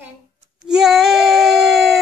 and. Yay!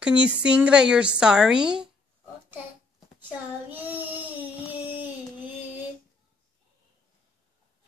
Can you sing that you're sorry? Okay, sorry.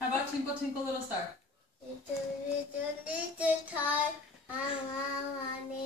How about Twinkle Twinkle Little Star? Little, little, little star, I want to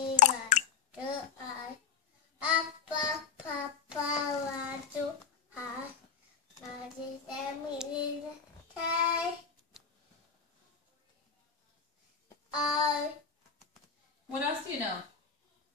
What else do you know?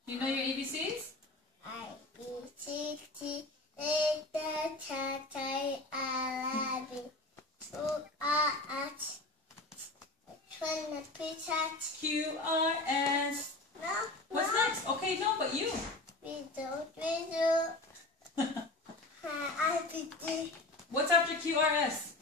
Do you know your ABCs? I, B, C, D, little cha, cha, I love you. Two, I, H. Twenty, pizza. Q R S. No, What's no. next? Okay, no, but you. We do, we do. I be the What's after Q R S?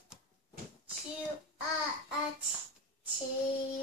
Q R H T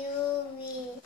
U V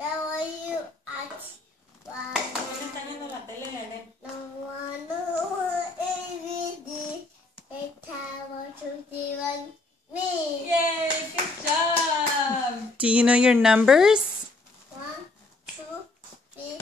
W H Está viendo la tele, nene. No one no A B D Eight one two three one me. Yay! Good job. Do you know your numbers? One, two, three,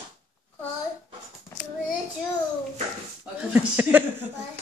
four, three, two. Welcome to you. One,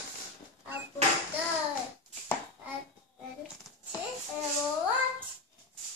apple, third. And then six, and what?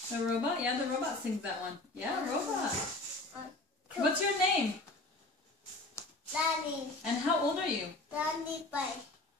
The robot? Yeah, the robot sings that one. Yeah, robot. What's your name? Danny, And how old are you? Danny, bye.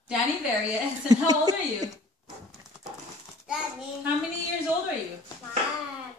Danny Various. And how old are you? Danny, How many years old are you? one,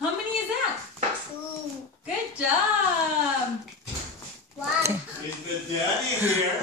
How many is that? two, Good job. one, Is the daddy here?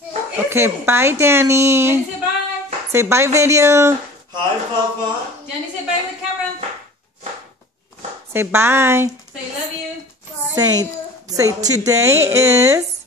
two, Okay, bye, Danny, Danny. say bye. Say bye, video. Hi, Papa. Danny, say bye to the camera. Say bye. Say love you. Say, say today is,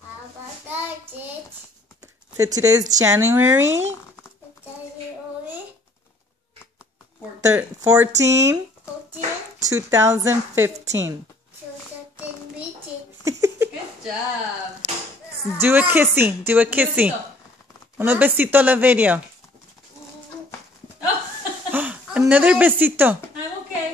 How about that, it? say today is January Danny, Ovi, thir- 14, fourteen, 2015. job. Do a kissy. Do a kissy. Unos besitos a la video. Another besito.